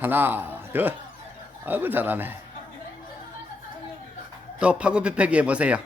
하나, 둘. 아이고 잘하네. 또 파구펴펴기 해보세요.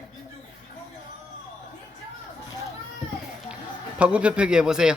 파구펴펴기 해보세요.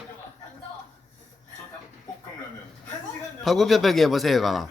파구펴펴기 해보세요, 가나.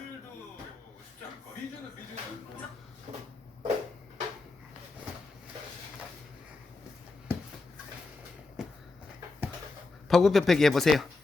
파구펴펴기 해보세요.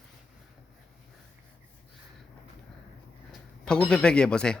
파구펴펴기 해보세요.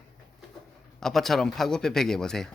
아빠처럼 파구펴펴기 해보세요.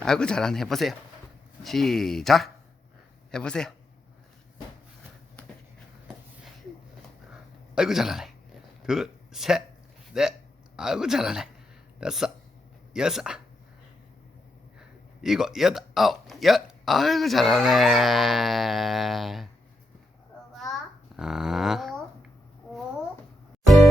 아이고 잘하네 해보세요. 시작. 해보세요. 아이고 잘하네. 둘, 셋, 넷. 아이고 잘하네. 다섯, 여섯, 일곱, 여덟, 아홉, 열. 아이고 잘하네.